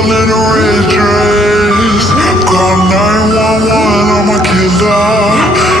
red dress Call 911, I'm a killer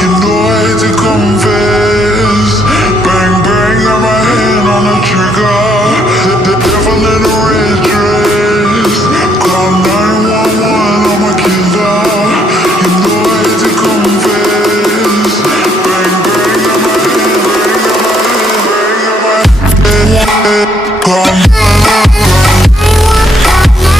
You know I hate to come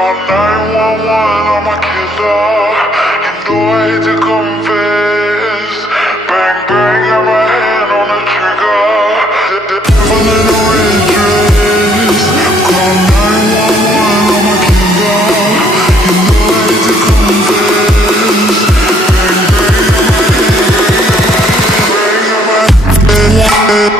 call 911 on my killer. And though I hate to confess.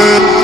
Thank you.